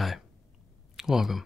Hi. Welcome.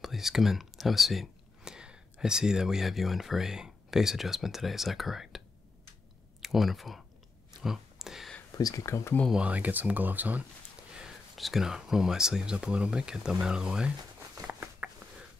Please come in. Have a seat. I see that we have you in for a face adjustment today. Is that correct? Wonderful. Well, please get comfortable while I get some gloves on. Just gonna roll my sleeves up a little bit, get them out of the way.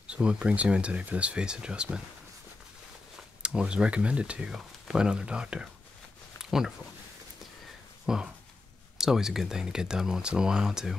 So, what brings you in today for this face adjustment? What was recommended to you by another doctor? Wonderful. Well, it's always a good thing to get done once in a while to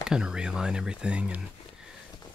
kind of realign everything, and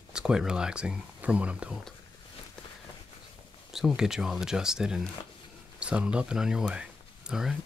it's quite relaxing from what I'm told. So we'll get you all adjusted and settled up and on your way. Alright?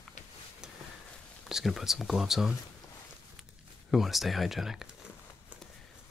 Just gonna put some gloves on. We want to stay hygienic.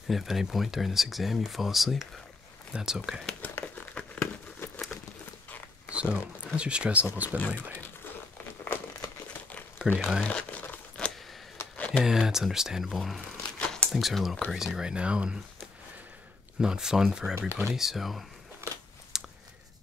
And if at any point during this exam you fall asleep, that's okay. So, how's your stress levels been lately? Pretty high? Yeah, it's understandable. Things are a little crazy right now and not fun for everybody, so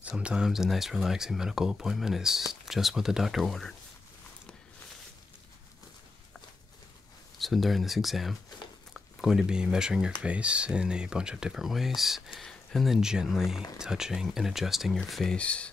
sometimes a nice relaxing medical appointment is just what the doctor ordered. So during this exam, I'm going to be measuring your face in a bunch of different ways and then gently touching and adjusting your face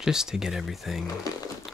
just to get everything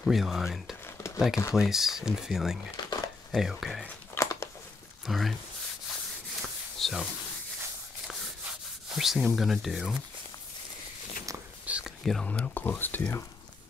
realigned, back in place, and feeling a-okay. Alright? So, first thing I'm gonna do, just gonna get a little close to you.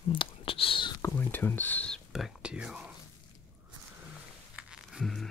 I'm Just going to inspect you. Hmm.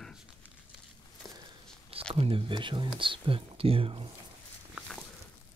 Just going to visually inspect you.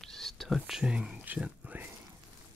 Just touching gently,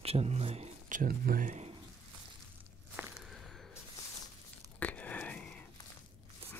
gently, gently. Okay.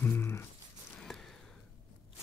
Hmm.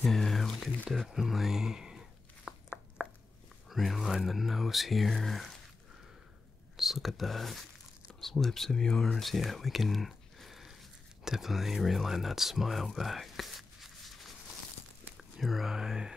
Yeah, we can definitely realign the nose here. Let's look at that. Those lips of yours. Yeah, we can definitely realign that smile back. Your eyes.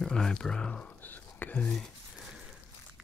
Your eyebrows. Okay.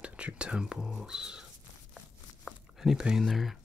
Touch your temples. Any pain there?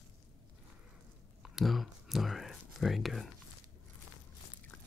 No? Alright. Very good.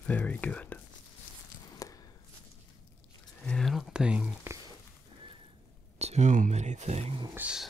Very good. Yeah, I don't think too many things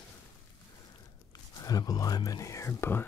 out of alignment here, but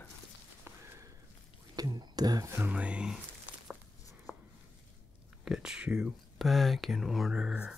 we can definitely get you back in order.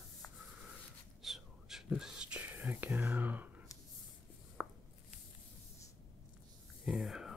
So let's just check out. Yeah.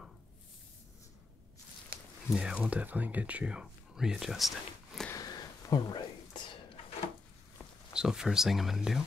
Yeah, we'll definitely get you readjusted. Alright. So, first thing I'm going to do,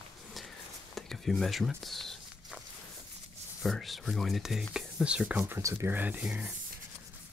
take a few measurements. First, we're going to take the circumference of your head here,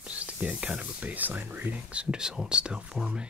just to get kind of a baseline reading. So, just hold still for me.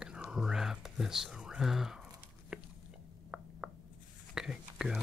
Gonna wrap this around. Okay, good.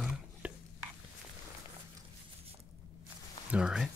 Alright.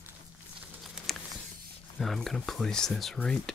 Now I'm going to place this right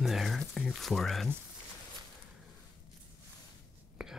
there your forehead. Okay.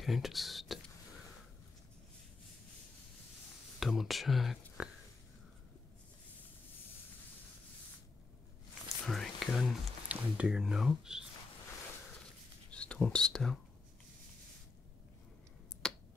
Okay, just double check. Alright, good. And do your nose. Just hold still.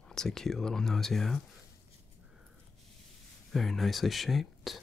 That's a cute little nose you have. Very nicely shaped.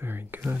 Very good.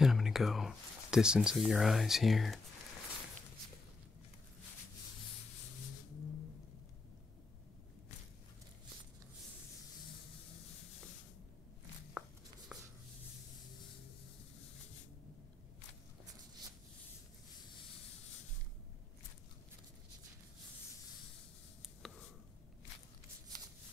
And I'm going to go distance of your eyes here.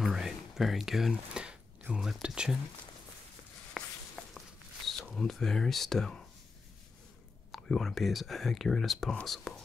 All right, very good. Don't lift the chin. Hold very still. We want to be as accurate as possible.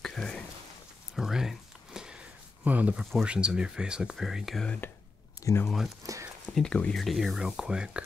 Okay, all right. Well, the proportions of your face look very good. You know what? I need to go ear to ear real quick.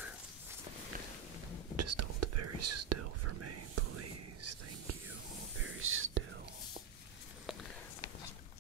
Just hold very still for me, please. Thank you. Very still.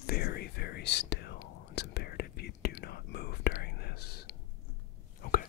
very, very still. It's imperative you do not move during this. Okay.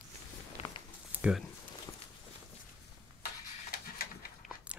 Good.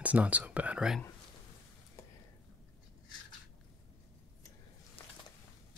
It's not so bad, right?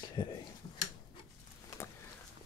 Okay.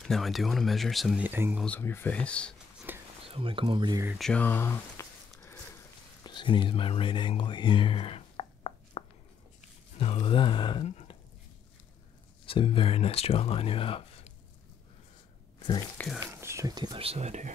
Now I do want to measure some of the angles of your face. So I'm going to come over to your jaw. Just going to use my right angle here. Now that is a very nice jawline you have. Very good. Let's check the other side here.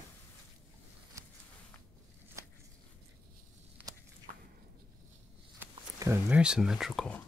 Good, very symmetrical.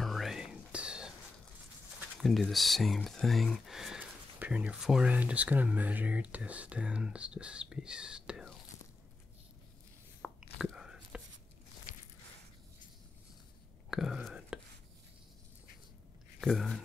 Alright. Gonna do the same thing. Up here on your forehead, just gonna measure your distance. Just be still. Good. Good. Good.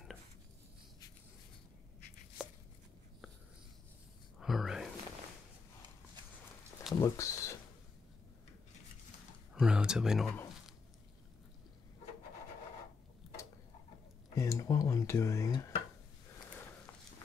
All right. That looks relatively normal. And while I'm doing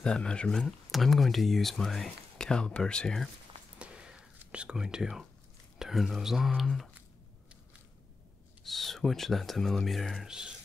that measurement, I'm going to use my calipers here. Just going to turn those on, switch that to millimeters.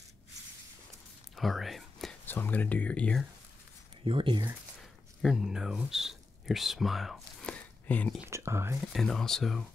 Alright, so I'm going to do your ear, your ear, your nose, your smile, and each eye, and also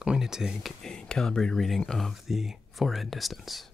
going to take a calibrated reading of the forehead distance.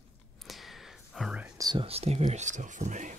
Alright, so stay very still for me.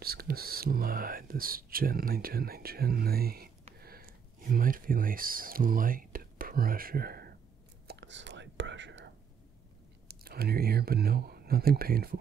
Just gonna slide this gently, gently, gently. You might feel a slight pressure, slight pressure on your ear, but no, nothing painful.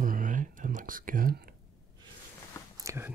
Alright, that looks good. Good.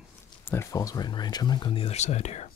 That falls right in range. I'm gonna go on the other side here.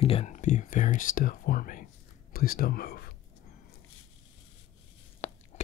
Again, be very still for me. Please don't move.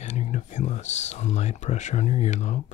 Again, you're going to feel a sunlight pressure on your earlobe,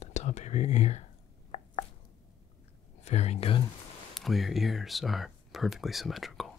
the top of your ear. Very good. Well, your ears are perfectly symmetrical.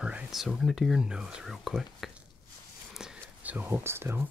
Alright, so we're going to do your nose real quick. So hold still.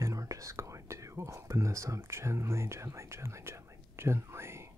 And we're just going to open this up gently, gently, gently, gently, gently.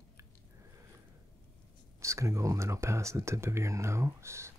Just gonna go a little past the tip of your nose.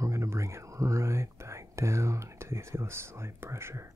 We're gonna bring it right back down until you feel a slight pressure.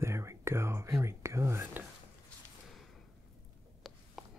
There we go. Very good.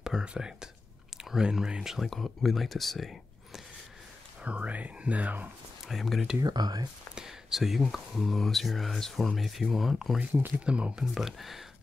Perfect. Right in range, like what we like to see. Alright, now I am going to do your eye. So you can close your eyes for me if you want, or you can keep them open, but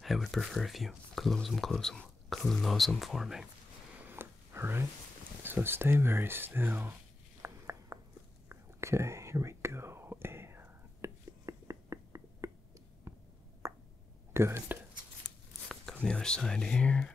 I would prefer if you close them, close them, close them for me. Alright? So stay very still. Okay, here we go. And good. Go on the other side here.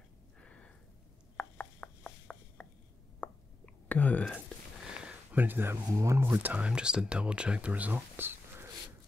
Good. I'm going to do that one more time just to double check the results.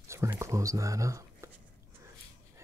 So we're going to close that up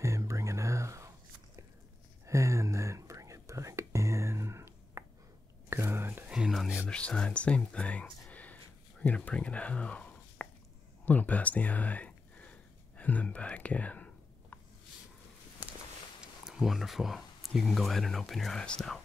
and bring it out. And then bring it back in. Good. And on the other side, same thing. We're going to bring it out. A little past the eye. And then back in. Wonderful. You can go ahead and open your eyes now.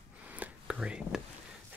Great.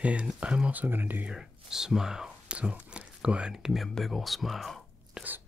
And I'm also going to do your smile. So go ahead, and give me a big old smile. Just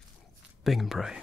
big and bright.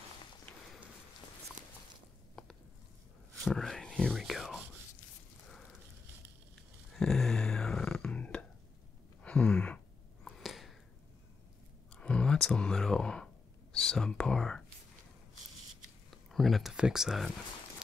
Alright, here we go. And, hmm. That's a little subpar. We're gonna have to fix that.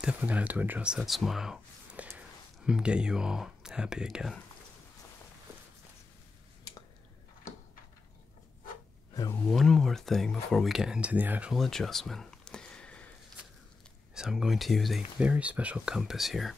Definitely gonna have to adjust that smile and get you all happy again. Now, one more thing before we get into the actual adjustment is I'm going to use a very special compass here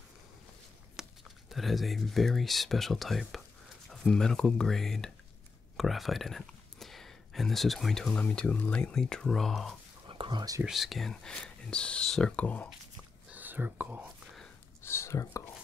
that has a very special type of medical grade graphite in it. And this is going to allow me to lightly draw across your skin and circle, circle, circle,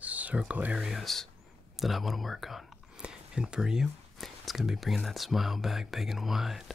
circle areas that I want to work on. And for you, it's going to be bringing that smile back big and wide,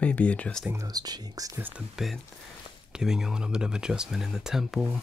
maybe adjusting those cheeks just a bit, giving you a little bit of adjustment in the temple,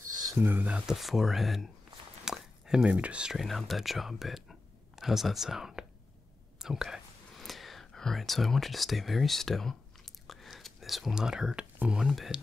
smooth out the forehead, and maybe just straighten out that jaw a bit. How's that sound? Okay. Alright, so I want you to stay very still. This will not hurt one bit.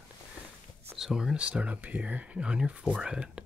So we're going to start up here on your forehead.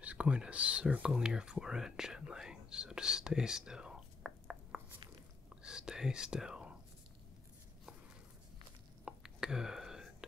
Just going to circle your forehead gently. So just stay still. Stay still. Good.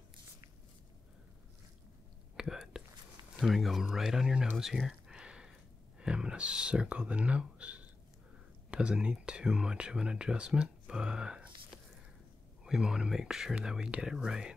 Good. Then we go right on your nose here. And I'm going to circle the nose. Doesn't need too much of an adjustment, we want to make sure that we get it right.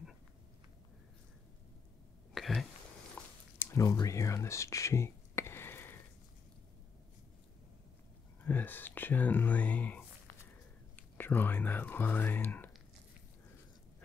Okay. And over here on this cheek, just gently drawing that line,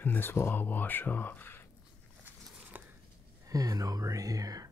and this will all wash off. And over here,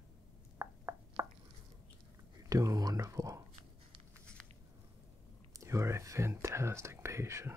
you're doing wonderful. You are a fantastic patient.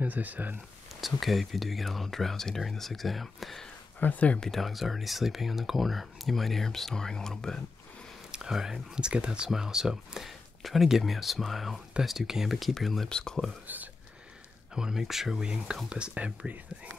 As I said, it's okay if you do get a little drowsy during this exam. Our therapy dog's already sleeping in the corner. You might hear him snoring a little bit. Alright, let's get that smile. So, try to give me a smile best you can, but keep your lips closed. I want to make sure we encompass everything.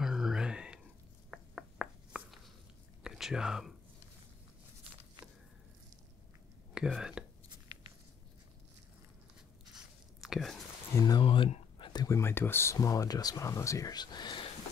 Alright. Good job. Good. Good. You know what? I think we might do a small adjustment on those ears.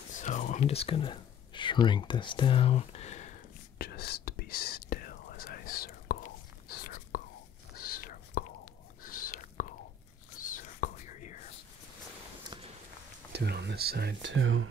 So I'm just gonna shrink this down. Just be still as I circle, circle, circle, circle, circle your ear. Do it on this side too.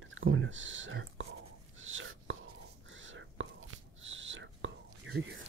Just going to circle, circle, circle, circle your ear.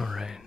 Alright.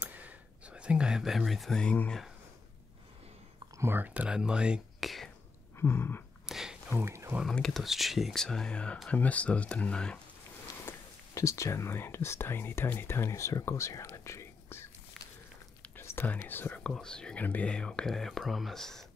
So I think I have everything marked that I'd like. Hmm. Oh, you know what? Let me get those cheeks. I uh, I missed those, didn't I? Just gently, just tiny, tiny, tiny circles here on the cheeks. Just tiny circles. You're gonna be a okay. I promise.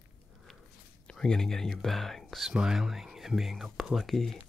We're gonna get you back, smiling and being a plucky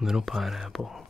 little pineapple.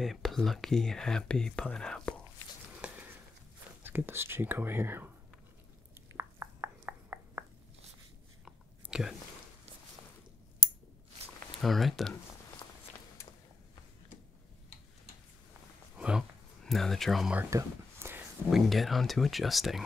A plucky, happy pineapple. Let's get this cheek over here. Good. All right then. Well, now that you're all marked up, we can get on to adjusting.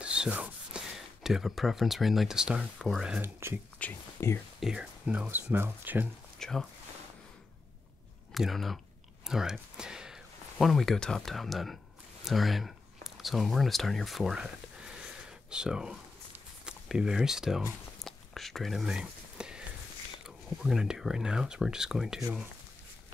So, do you have a preference where you'd like to start? Forehead, cheek, cheek, ear, ear, nose, mouth, chin, jaw? You don't know? Alright. Why don't we go top down then? Alright. So we're going to start on your forehead. So be very still. Straight at me. So what we're going to do right now is we're just going to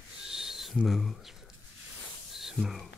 smooth, smooth,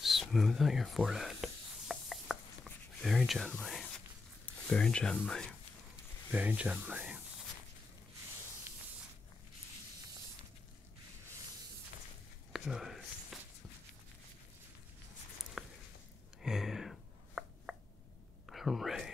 smooth out your forehead. Very gently. Very gently. Very gently. Good. And all right.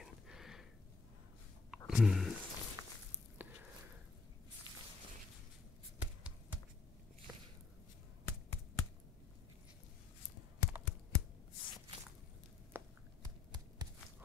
Hmm.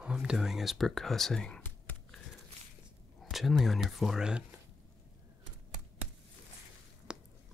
All I'm doing is percussing gently on your forehead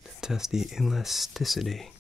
to test the elasticity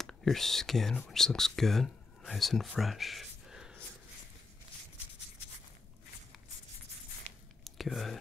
of your skin, which looks good, nice and fresh. Good.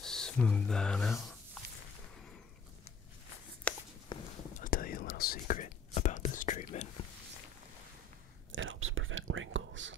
Smooth that out. I'll tell you a little secret about this treatment. It helps prevent wrinkles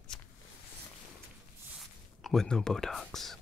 with no Botox.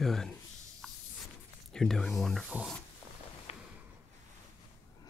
Good. You're doing wonderful.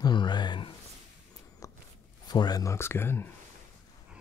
All right. Forehead looks good.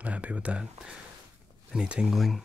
I'm happy with that. Any tingling?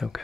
Okay.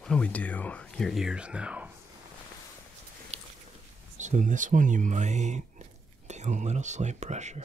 Why don't we do your ears now? So, this one you might feel a little slight pressure.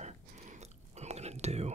What I'm going to do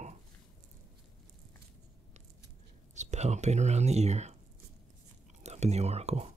is palpate around the ear, up in the auricle,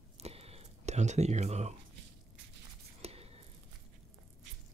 down to the earlobe.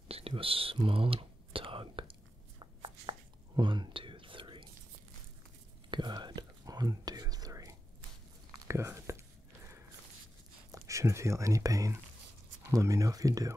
Just do a small little. One, two, three. Good. One, two, three. Good. Shouldn't feel any pain. Let me know if you do.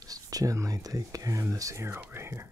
Just gently take care of this ear over here.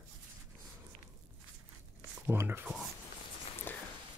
Wonderful.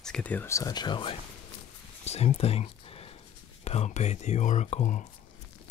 Let's get the other side, shall we? Same thing. Palpate the auricle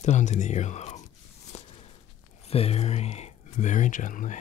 down to the earlobe. Very, very gently.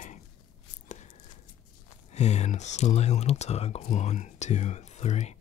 And a slight little tug. One, two, three.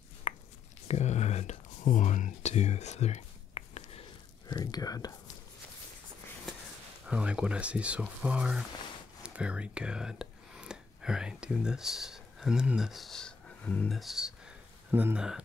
Good. One, two, three. Very good. I like what I see so far. Very good. Alright, do this, and then this, and then this, and then that.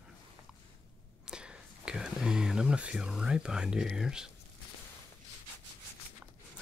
Good. And I'm to feel right behind your ears.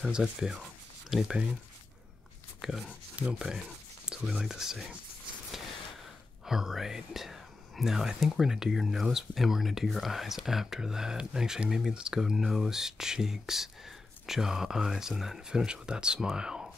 How's that feel? Any pain? Good. No pain. That's what we like to see. Alright. Now, I think we're going to do your nose and we're going to do your eyes after that. Actually, maybe let's go nose, cheeks, jaw, eyes, and then finish with that smile.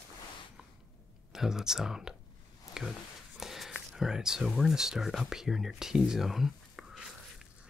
How's that sound? Good. Alright, so we're going to start up here in your T zone.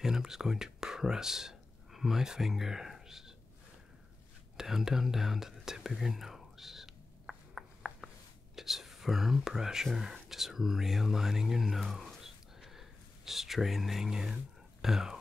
And I'm just going to press my fingers down, down, down to the tip of your nose. Just firm pressure, just realigning your nose, straightening it out.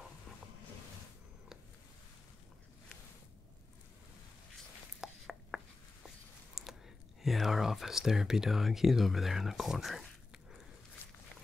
Yeah, our office therapy dog, he's over there in the corner.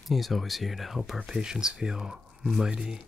He's always here to help our patients feel mighty,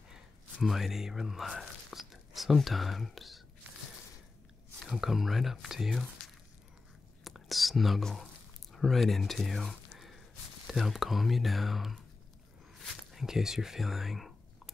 mighty relaxed. Sometimes he'll come right up to you and snuggle right into you to help calm you down in case you're feeling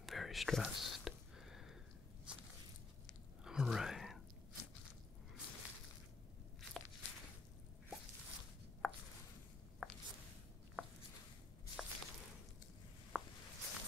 very stressed. All right.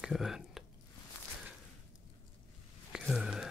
Good. Good.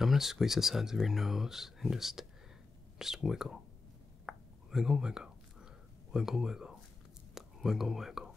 I'm going to squeeze the sides of your nose and just just wiggle. Wiggle, wiggle. Wiggle, wiggle. Wiggle, wiggle.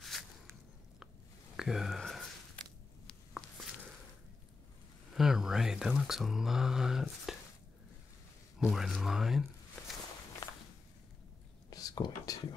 Good. Alright, that looks a lot more in line. Just going to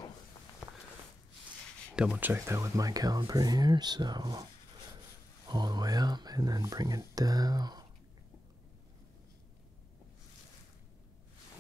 double check that with my caliper here. So all the way up and then bring it down.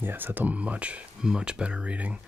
Yes, that's a much, much better reading.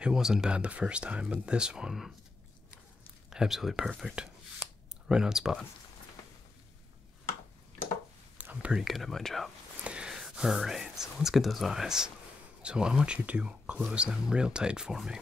It wasn't bad the first time, but this one, absolutely perfect. Right on spot. I'm pretty good at my job. Alright, so let's get those eyes. So I want you to close them real tight for me.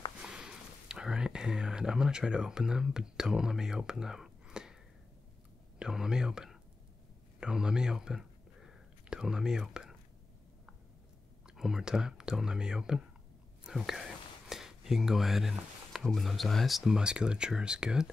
Alright, and I'm going to try to open them, but don't let me open them. Don't let me open. Don't let me open. Don't let me open. One more time. Don't let me open. Okay. You can go ahead and open those eyes. The musculature is good.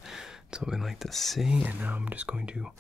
That's what we like to see. And now I'm just going to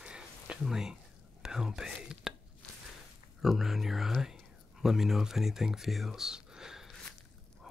gently palpate around your eye. Let me know if anything feels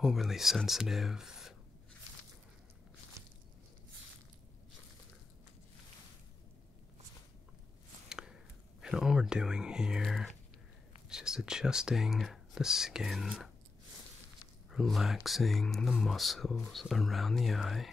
overly sensitive. And all we're doing here is just adjusting the skin, relaxing the muscles around the eye,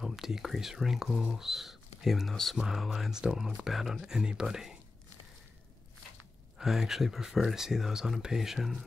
help decrease wrinkles, even though smile lines don't look bad on anybody. I actually prefer to see those on a patient.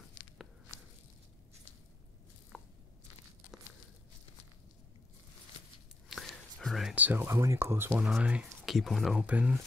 Alright, so I want you to close one eye, keep one open,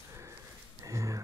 and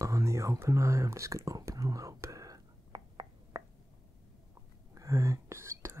on the open eye, I'm just going to open a little bit. Alright,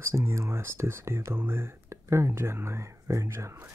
just testing the elasticity of the lid very gently, very gently.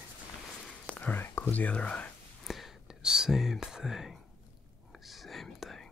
Alright, close the other eye. Do the same thing. Same thing.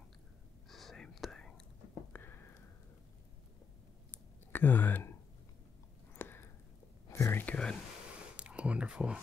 Same thing. Good. Very good. Wonderful.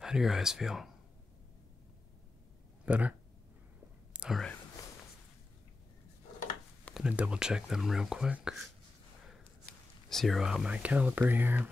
How do your eyes feel? Better? Alright. Gonna double check them real quick. Zero out my caliper here.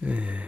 And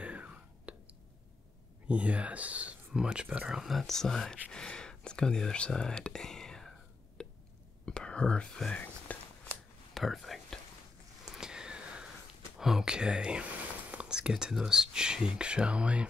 yes, much better on that side. Let's go the other side and perfect. Perfect. Okay, let's get to those cheeks, shall we?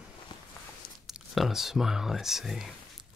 It's not a smile, I see.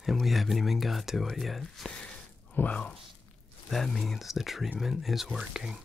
And we haven't even got to it yet. Well, that means the treatment is working.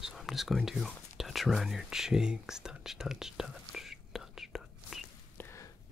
So I'm just going to touch around your cheeks. Touch, touch, touch, touch, touch,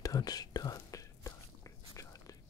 touch, touch, touch, touch,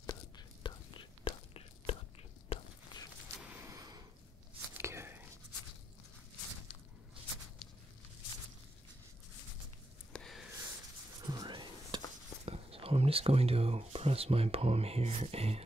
touch, touch, touch, touch, touch. Okay. Alright. So I'm just going to press my palm here and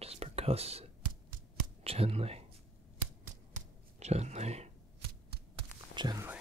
just percuss it gently, gently, gently.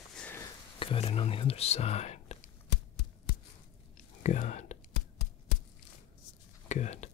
Good, and on the other side. Good. Good.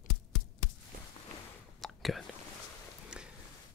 Good.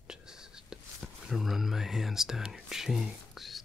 Just I'm gonna run my hands down your cheeks.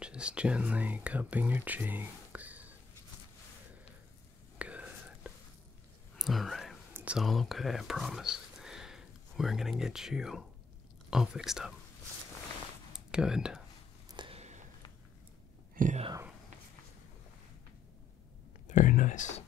Just gently cupping your cheeks. Good. Alright. It's all okay, I promise. We're gonna get you all fixed up. Good. Yeah. Very nice.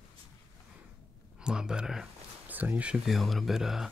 A lot better. So you should feel a little bit, uh, a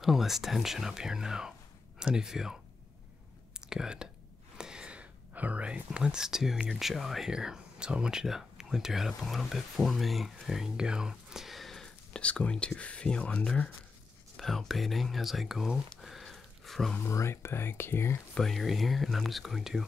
little less tension up here now. How do you feel? Good. Alright, let's do your jaw here. So I want you to lift your head up a little bit for me. There you go. Just going to feel under, palpating as I go from right back here by your ear, and I'm just going to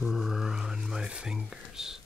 run my fingers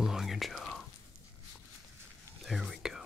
along your jaw. There we go.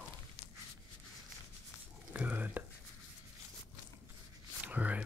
Good. Alright.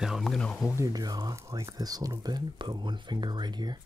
Now I'm going to hold your jaw like this a little bit. Put one finger right here,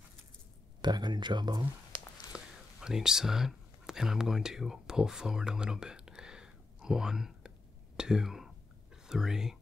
back on your jawbone, on each side. And I'm going to pull forward a little bit. One, two, three.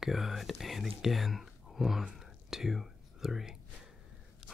Good. And again. One, two, three.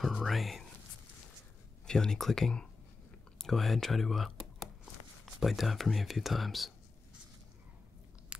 Alright. Feel any clicking? Go ahead, try to uh, bite down for me a few times.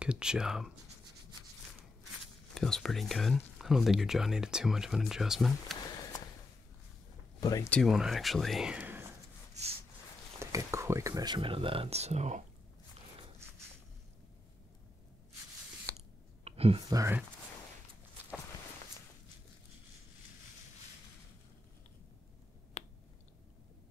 Good job. Feels pretty good. I don't think your jaw needed too much of an adjustment. But I do want to actually take a quick measurement of that, so. Hmm, alright.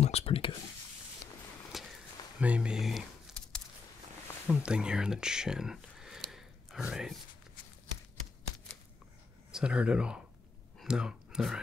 Looks pretty good. Maybe one thing here in the chin. Alright. Does that hurt at all? No, alright.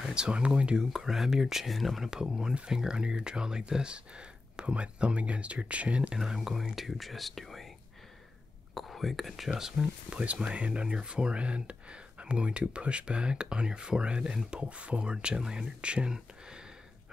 Alright, so I'm going to grab your chin. I'm going to put one finger under your jaw like this, put my thumb against your chin, and I'm going to just do a quick adjustment. Place my hand on your forehead. I'm going to push back on your forehead and pull forward gently on your chin.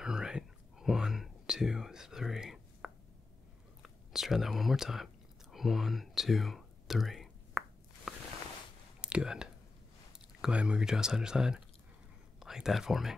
Alright, one, two, three. Let's try that one more time. One, two, three. Good. Go ahead and move your jaw side to side. Like that for me.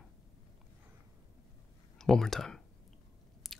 One more time.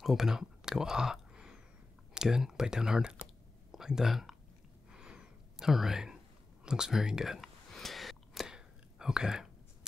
Open up. Go ah. Good. Bite down hard. Like that. Alright. Looks very good. Okay.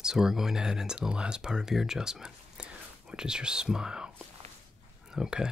So we're going to head into the last part of your adjustment, which is your smile. Okay.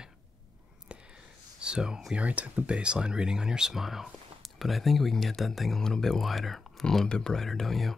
So we already took the baseline reading on your smile, but I think we can get that thing a little bit wider, a little bit brighter, don't you?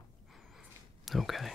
Okay.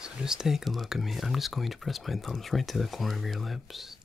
So just take a look at me. I'm just going to press my thumbs right to the corner of your lips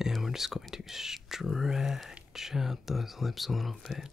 And we're just going to stretch out those lips a little bit,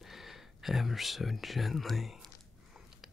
ever so gently.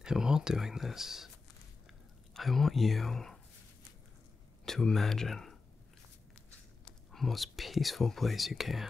And while doing this, I want you to imagine the most peaceful place you can.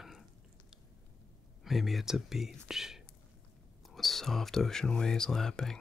Maybe it's a beach with soft ocean waves lapping,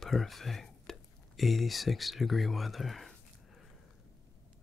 perfect 86 degree weather,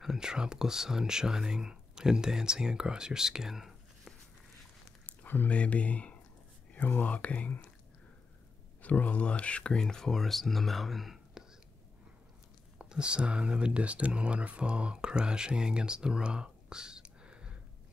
and tropical sun shining and dancing across your skin. Or maybe you're walking through a lush green forest in the mountains. The sound of a distant waterfall crashing against the rocks,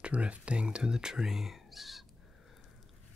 drifting through the trees,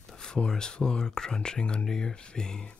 the forest floor crunching under your feet,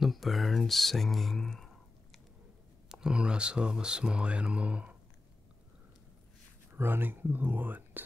the birds singing, the rustle of a small animal running through the woods.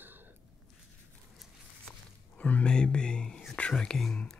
Or maybe you're trekking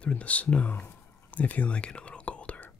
through the snow if you like it a little colder.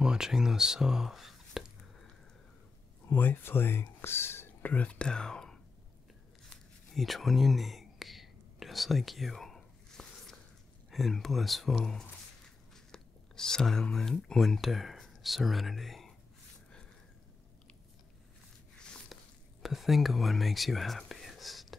Watching those soft white flakes drift down, each one unique, just like you, in blissful, silent winter serenity. But think of what makes you happiest.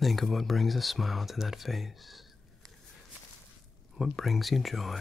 Think of what brings a smile to that face. What brings you joy.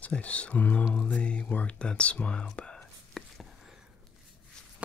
As I slowly work that smile back,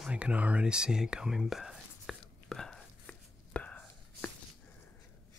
I can already see it coming back, back, back.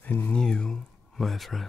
And you, my friend,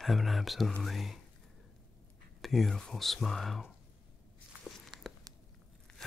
have an absolutely beautiful smile.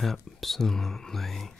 Absolutely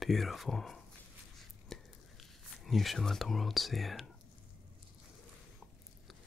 beautiful. You should let the world see it.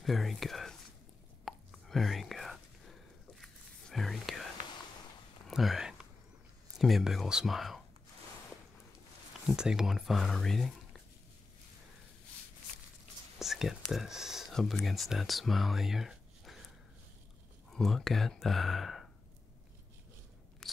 Very good. Very good. Very good. Alright. Give me a big old smile. And take one final reading. Let's get this up against that smile yours. Look at that.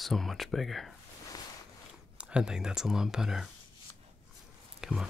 So much bigger. I think that's a lot better. Come on,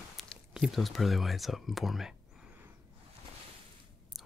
keep those pearly whites open for me.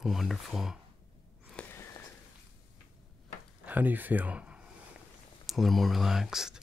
Wonderful. How do you feel? A little more relaxed,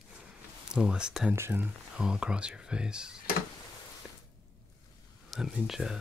a little less tension all across your face. Let me just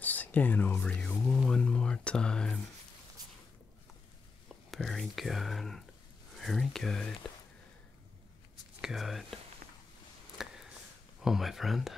scan over you one more time. Very good. Very good. Good. Well, my friend,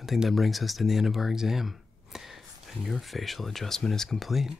I think that brings us to the end of our exam. And your facial adjustment is complete.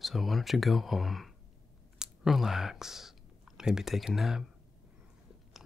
So why don't you go home, relax, maybe take a nap,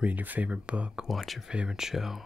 read your favorite book, watch your favorite show,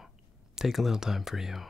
take a little time for you.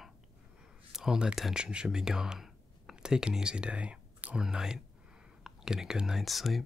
All that tension should be gone. Take an easy day or night. Get a good night's sleep.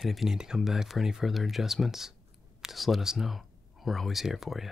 And if you need to come back for any further adjustments, just let us know. We're always here for you.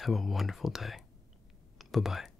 Have a wonderful day. Bye bye.